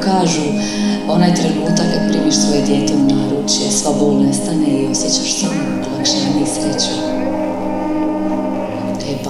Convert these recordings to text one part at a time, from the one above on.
kako kažu, onaj trenutak kad primiš svoje dijete u naručje, sva bol nestane i osjećaš se olakšanje i sreću. Te.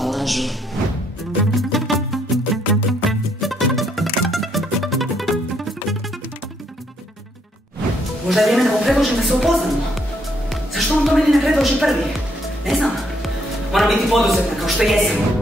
Možda je vrijeme da mu predložim da se upoznamo. Zašto on to meni ne predloži prvi? Ne znam. Moram biti poduzetna kao što jesam.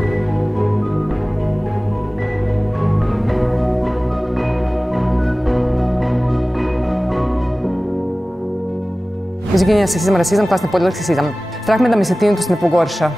Izginjenje seksizam, rasizam, klasni podjelak seksizam. Strah me da mi se tinnitus ne pogorša.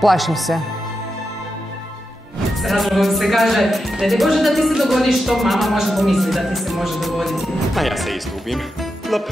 Plašim se. S razlogom se kaže, ne daj Bože da ti se dogodi što mama može pomisliti da ti se može dogoditi. A ja se istupim. Lop.